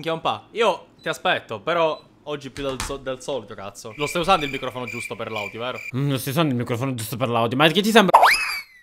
Minchia un pa'. Io ti aspetto, però oggi più del, so- del solito, cazzo. Lo stai usando il microfono giusto per l'audio, vero? Mm, non stai usando il microfono giusto per l'audio. Ma che ti sembra?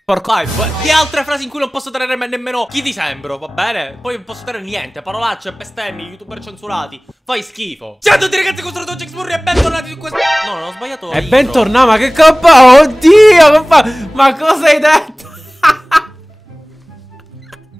Porco Vai, di altre frasi in cui non posso tenere nemmeno chi ti sembro, va bene? Poi non posso tenere niente, parolacce, bestemmi, youtuber censurati Fai schifo Ciao a tutti ragazzi, questo è Jax Murray e bentornati in questo... No, non ho sbagliato E bentornato, ma che coppa, oddio, coppa Ma cosa hai detto?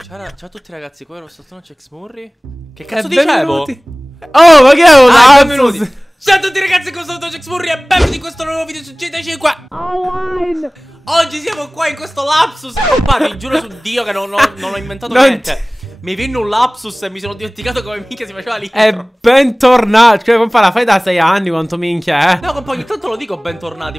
Ciao, ciao a tutti ragazzi, qua ero stato Jax Murray Che cazzo dicevo? Oh, ma che è un ah, benvenuti. Ciao a tutti ragazzi, questo è stato Jax Murray e benvenuti in questo nuovo video su GTA 5 Online. Oggi siamo qua in questo lapsus. Ti giuro su Dio che non, non, non ho inventato non niente mi viene un lapsus e mi sono dimenticato come minchia si faceva l'intro. E bentornati Cioè compa la fai da sei anni quanto minchia eh? No compa ogni tanto lo dico bentornati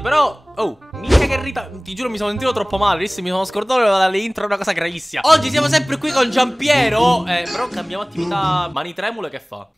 Però Oh minchia che rita Ti giuro mi sono sentito troppo male Adesso mi sono scordato dalle intro è una cosa gravissima. Oggi siamo sempre qui con Giampiero eh, Però cambiamo attività Mani tremule che fa?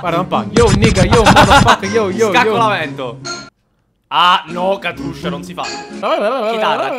Guarda un po' Yo nigga yo motherfucker yo yo Scaccolamento Ah, no, Katusha, non si fa. Chitarra.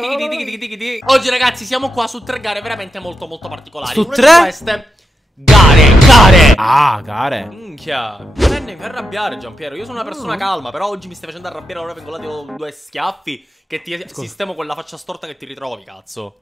Oggi, ragazzi, siamo qua su tre gare veramente molto, molto particolari. Su Una tre? queste. Gare, gare. Ah, gare. Minchia. Non mi fa arrabbiare, Giampiero. Io sono una persona calma, però oggi mi stai facendo arrabbiare. Ora vengo là due schiaffi. Che ti Scusa. sistemo quella faccia storta che ti ritrovi, cazzo.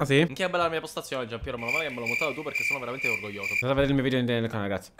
Ah sì? Che bella la mia postazione, Giampiero. Meno male che me l'ho montato tu perché sono veramente orgoglioso. Andate a vedere il mio video nel canale, ragazzi.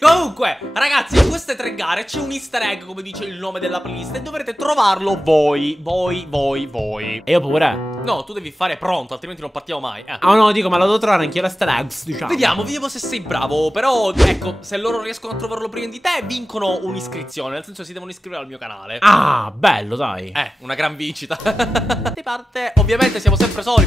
Comunque, ragazzi, in queste tre gare c'è un easter egg, come dice il nome della playlist, e dovrete trovarlo voi, voi, voi, voi. E io pure. No, tu devi fare pronto, altrimenti non partiamo mai. Eh. Ah no, dico, ma la devo trovare anche l'easter egg, diciamo. Vediamo, vediamo se sei bravo. Però, ecco, se loro riescono a trovarlo prima di te, vincono un'iscrizione. Nel senso, si devono iscrivere al mio canale. Ah, bello, dai. Eh, una gran vincita. di parte, ovviamente siamo sempre soli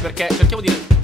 perché cerchiamo di...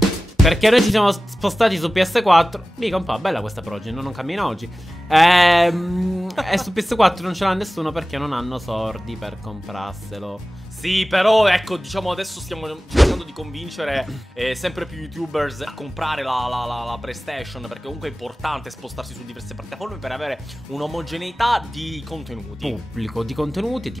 Perché noi ci siamo spostati su PS4 Mica un po', bella questa progeny, non cammina oggi. Ehm, E su PS4 non ce l'ha nessuno perché non hanno sordi per comprarselo. Sì, però ecco, diciamo adesso stiamo cercando di convincere eh, sempre più youtubers a comprare la, la, la, la, PlayStation Perché comunque è importante spostarsi su diverse piattaforme per avere un'omogeneità di contenuti. Pubblico, di contenuti e di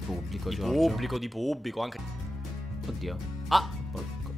pubblico, Di Giorgio. pubblico, di pubblico, anche Oddio. Ah! Porco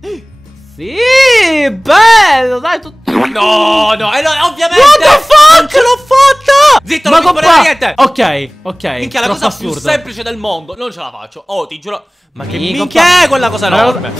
sì, bello, dai, tutto. No, no, eh, no, ovviamente. What the fuck? L'ho fatta. Zitto, Ma non compa... niente. Ok, ok. Minchia, la cosa assurdo. più semplice del mondo. Non ce la faccio. Oh, ti giuro. Ma che Mi minchia compa... è quella cosa enorme?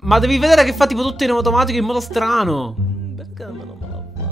Ma devi vedere che fa tipo tutto in automatico in modo strano. Perché me non me l'ha fatta?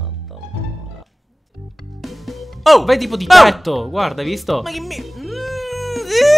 Oh, vai tipo di tetto. Oh. Guarda, hai visto? Ma che mi...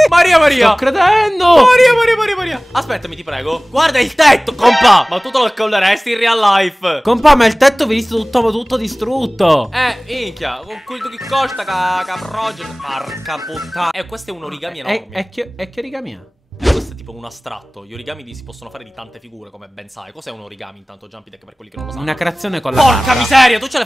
Maria Maria Sto credendo Maria Maria Maria Maria Aspettami ti prego Guarda il tetto compa Ma tu te lo colleresti in real life Compa ma il tetto visto tutto, tutto distrutto Eh minchia Con quello che costa ca, ca project Porca puttana Eh questo è un origami enorme E, che, e che origami è? Eh, questo è tipo un astratto. Gli origami si possono fare di tante figure, come ben sai. Cos'è un origami intanto, Jumpy Deck, per quelli che non lo sanno? Una creazione con la Porca carta. miseria, tu ce l'hai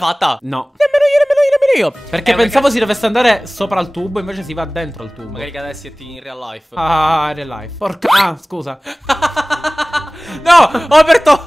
fatta? No. Nemmeno io, nemmeno io. Perché eh, pensavo si dovesse andare sopra il tubo, invece si va dentro il tubo. Magari cadessi in real life. Ah, real life. Porca... Ah, scusa. no, ho aperto...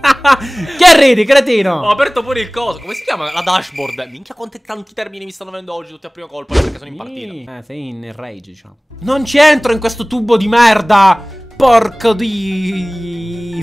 che ridi, cretino? Ho aperto pure il coso. Come si chiama? La dashboard. Minchia, quanti tanti termini mi stanno venendo oggi tutti a primo colpo. Perché sono in partita. Eh, sei in rage, diciamo. Non ci entro in questo tubo di merda. Porco diesel.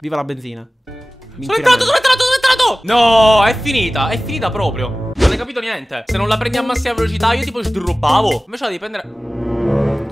Viva la benzina. Sono entrato, sono entrato, sono entrato. No, è finita. È finita proprio. Non hai capito niente. Se non la prendi a massima velocità, io tipo sdruppavo. Invece la devi prendere.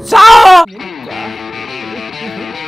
Ciao!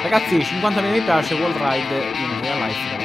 Ragazzi, 50 mi piace Wall Ride in real life.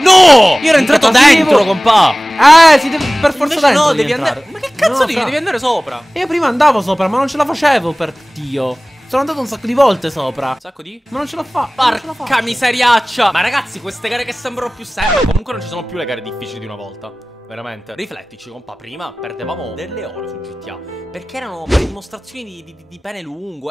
No! Io ero entrato dentro, compa! Eh, si deve per forza Invece dentro no, devi andare. Ma che cazzo no, devi? Devi andare sopra. E io prima andavo sopra, ma non ce la facevo per Dio. Sono andato un sacco di volte sopra. Un sacco di? Ma non ce l'ho fatta. Porca miseriaccia! Ma ragazzi, queste gare che sembrano più semplici. Comunque non ci sono più le gare difficili di una volta. Veramente. Riflettici, compa. Prima perdevamo delle ore su GTA. Perché erano dimostrazioni di, di, di pene lungo.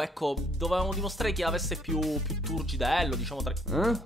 Ecco, dovevamo dimostrare chi l'avesse più, più turgidello, diciamo tra. Eh?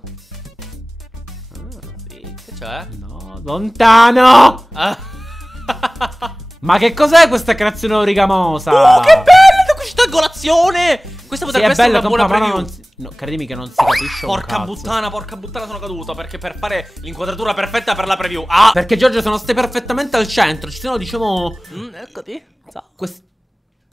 Che c'è? No, lontano! Ah. Ma che cos'è questa creazione origamosa? Oh, che bella questa colazione! Questa potrebbe sì, essere bella, una buona preview. Non no, credimi che non si capisce Porca puttana, porca puttana sono caduto Perché per fare l'inquadratura perfetta per la preview Ah! Perché Giorgio sono stai perfettamente al centro Ci sono diciamo mm, Eccoti Ciao Quest...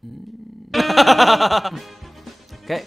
ok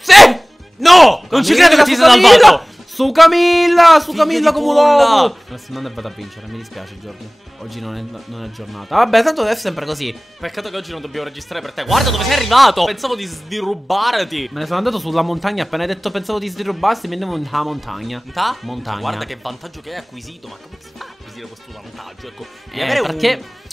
Sì! No! Non ci credo che ti sei salvato! Su Camilla! Su Figlia Camilla come culla! l'uomo! Non andare vado a vincere, mi dispiace Giorgio. Oggi non è, non è giornata. Vabbè, tanto è sempre così. Peccato che oggi non dobbiamo registrare per te. Guarda dove sei arrivato! Pensavo di sdirubarti. Me ne sono andato sulla montagna. Appena hai detto pensavo di sdirubassi, mi andiamo in la montagna. Ta? Montagna. Guarda che vantaggio che hai acquisito. Ma come si fa acquisire questo vantaggio? Ecco, Eh, perché-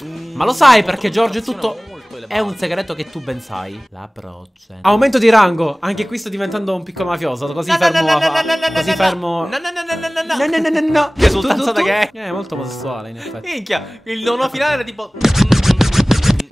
un- Ma lo sai perché Giorgio è tutto. È un segreto che tu ben sai. La broce. Aumento di rango. Anche qui sto diventando un piccolo mafioso. Così No, fermo. no, no, no, Così fermo. No, no, no, no, no, no, No, no, no. Che è. Eh, È molto omosessuale, in effetti. Minchia, il nono finale era tipo.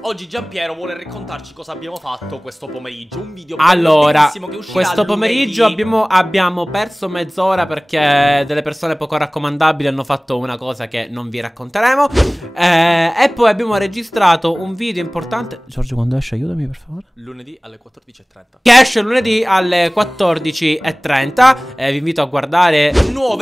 Oggi Giampiero vuole raccontarci cosa abbiamo fatto questo pomeriggio. Un video Allora, bellissimo che uscirà questo pomeriggio abbiamo, abbiamo perso mezz'ora perché delle persone poco raccomandabili hanno fatto una cosa che non vi racconteremo. Eh, e poi abbiamo registrato un video importante. Giorgio, quando esce, aiutami per favore. lunedì alle 14.30. Che esce lunedì alle 14.30. Eh, vi invito a guardare Un nuovo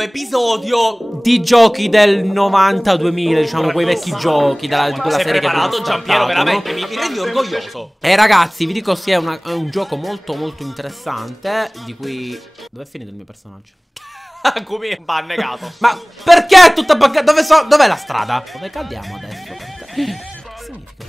episodio. di giochi del 90-2000, diciamo, quei vecchi giochi della, di quella serie che abbiamo Giampiero, startato, no? Veramente mi, mi rendi orgoglioso. E ragazzi, vi dico sì, è, una- è un gioco molto molto interessante Di cui... Dov'è finito il mio personaggio? Come va negato. Ma perché è tutta bugata? Dove so... Dov'è la strada? Dove cadiamo adesso? Che significa?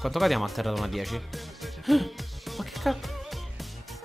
Quanto cadiamo a terra da una 10? Ma che cazzo?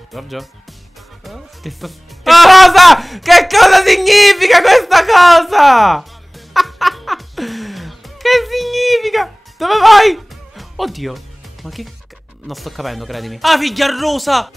Giorgio? Che sta... Che cosa? Che cosa significa questa cosa? Dove vai? Oddio Ma che... Non sto capendo, credimi Ah, figlia rosa.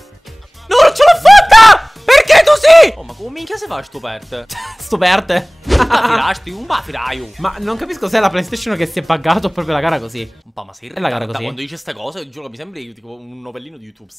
No, non ce l'ho fatta! Perché tu sì? Oh, ma come minchia si fa a stuperte? Stuperte Ma tirasti un po' firaio. Ma non capisco se è la PlayStation che si è buggato o proprio la gara così. Un po', ma sei È la gara così? Quando dice queste cose, giuro, mi sembri tipo un novellino di YouTube.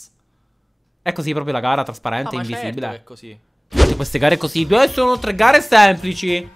È così proprio la gara, trasparente, Ah, ma invisibile. certo è così. Tutte queste gare così. Due sono tre gare semplici.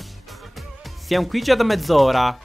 Siamo qui già da mezz'ora.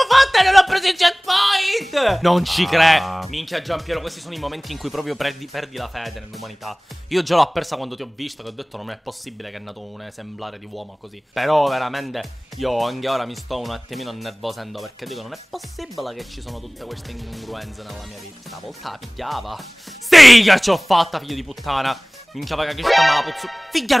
Non ho preso il checkpoint! Non ci Ah. credo. Minchia Giampiero, questi sono i momenti in cui proprio perdi, perdi la fede nell'umanità. Io già l'ho persa quando ti ho visto, che ho detto non è possibile che è nato un esemplare di uomo così. Però veramente io anche ora mi sto un attimino innervosendo perché dico non è possibile che ci sono tutte queste incongruenze nella mia vita. Stavolta la pigliava. Sì, che ci ho fatta, figlio di puttana. Minchia paga che sta mala pozzo. Figlia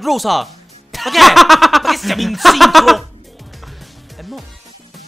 rosa! Ma che? Ma che siamo in sincro? E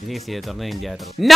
Mi dici sì, tornare indietro. No!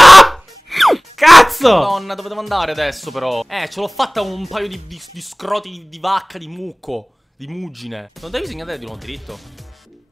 Cazzo! Madonna, dove devo andare adesso però? Eh, ce l'ho fatta un paio di, di- di scroti di, vacca, di mucco, di muggine. Non devi segnare di uno dritto?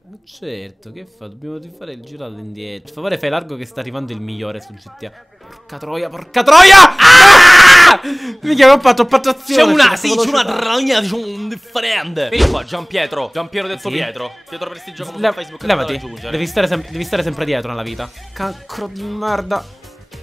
Ma Certo, che fa? Dobbiamo fare il giro all'indietro. Per favore, fai largo che sta arrivando il migliore su GTA. Porca troia, porca troia! Ah! Mi chiamo fatto pattazione. C'è una, c'è sì, c'è una dragna, diciamo, un differente. Vieni qua, Gian Pietro. Gian Piero detto Sì? Pietro. Pietro Prestigio come Le- su Facebook. levati. Devi stare, devi stare sempre dietro nella vita. Cancro di merda.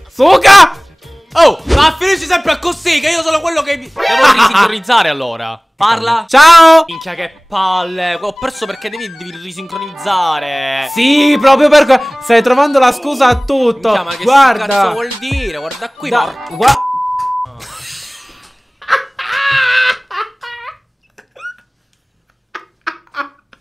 Suga! Oh, ma finisci sempre così, che io sono quello che... mi- Devo risincronizzare allora. Parla. Ciao! Minchia che palle. Ho perso perché devi, devi risincronizzare. Sì, proprio per que- Stai trovando la scusa a tutto. Minchia, ma che Guarda. cazzo vuol dire? Guarda qui, Da- porca- gua-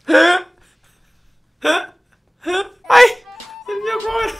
Ai, il mio cuore.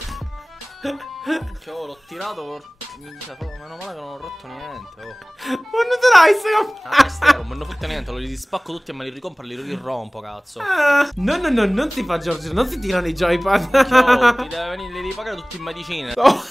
Cioè, oh, l'ho tirato. por- Minchia, oh, meno male che non ho rotto niente. Oh. Ma non te l'hai sto Ah, non ne fotte niente. Li spacco tutti e me li ricompro e li rirompo, cazzo. Ah, No, no, no, non si fa Giorgio, non si tirano i joypad. Oh, ti deve venire, li devi pagare tutti in medicine. Oh.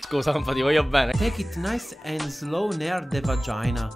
Scusa, non ti voglio bene. Take it nice and slow near the vagina.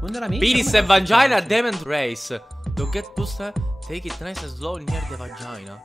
Non era minchia, Penis si vagina? Demon Race. Don't get pushed. Take it nice and slow near the vagina.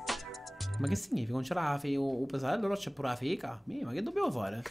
Ma che significa? Non c'era la fi- un pesello, allora c'è pure la fica. Mi, ma che dobbiamo fare?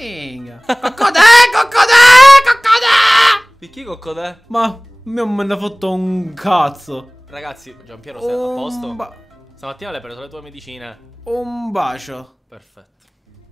Minga. Coccodè, coccodè, coccodè! Perché coccodè? Ma mi ha me ne ha fatto un cazzo. Ragazzi, Giampiero, sei a posto? Stamattina le hai preso le tue medicine. un bacio. Perfetto.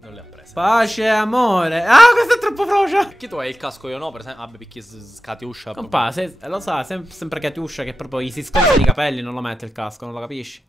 Non le ha prese. Pace e amore. Ah, questo è troppo frocia. Perché tu hai il casco, io no, per esempio. Ah, beh, perché scatiuscia. Compa, se- lo sa, sem- sempre Catiuscia che proprio gli si scontra i capelli non lo mette il casco, non lo capisci?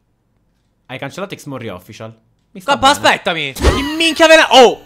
Hai cancellato Xmorri Official. Mi sta Papà, bene. aspettami! Che minchia vera... Oh!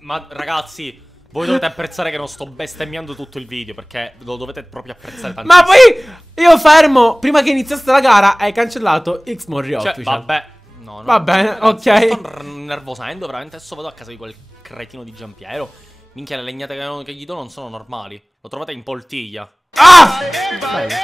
Ma ragazzi, voi dovete apprezzare che non sto bestemmiando tutto il video, perché lo dovete proprio apprezzare tantissimo. Ma poi io fermo, prima che iniziasse la gara hai cancellato Xmorri Cioè, Official. vabbè, No, no. Va bene, Ragazzi, ok. mi Sto nervosendo, veramente. Adesso vado a casa di quel cretino di Giampiero. Minchia, le legnate che, che gli do non sono normali. Lo trovate in poltiglia. Ah!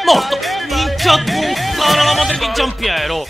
Morto! Minchia puttana la madre di Giampiero!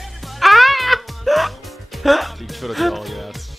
Ti giuro ti odio, ragazzi.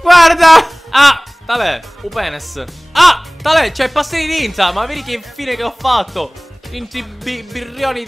Guarda! Ah! Vabbè, Upenes. Ah! Vabbè, c'è il pastel di tinta, ma vedi che fine che ho fatto? Tinti bi birrioni.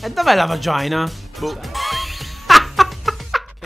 E dov'è la vagina? boh.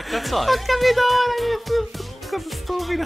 Cazzo Ho è? capito ora che cosa stupida.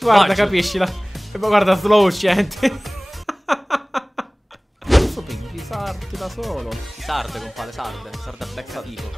Guarda, Faccio. capiscila. E poi guarda, slow uscente. Adesso puoi risarti da solo. Sarde, compa, le sarde. Sarde a becca fico.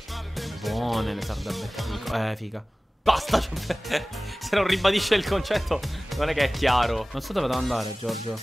Buone le sarde a becca fico. Eh, figa. Basta, cioè, se non ribadisce il concetto, non è che è chiaro. Non so dove devo andare, Giorgio.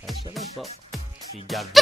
Eh, se lo so. Figliardo.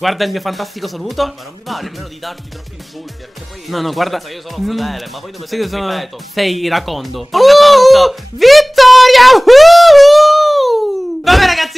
Guarda il mio fantastico saluto. Ma non mi va nemmeno di darti troppi insulti, perché poi... No, no, guarda. Io sono Mm, crudele, ma voi dove siete? sono- Ripeto. Sei iracondo. Porca santa. Vittoria! Uh!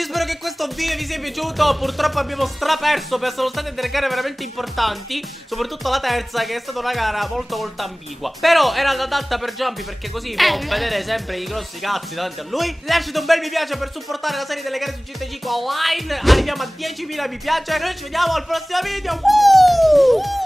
Ragazzi, spero che questo video vi sia piaciuto Purtroppo abbiamo straperso per sono state delle gare veramente importanti Soprattutto la terza che è stata una gara molto molto ambigua Però era adatta per Jumpy perché così può vedere sempre i grossi cazzi davanti a lui Lasciate un bel mi piace per supportare la serie delle gare su GTG qua online Arriviamo a 10.000 mi piace Noi ci vediamo al prossimo video Woo!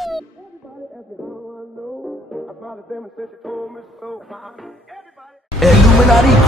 I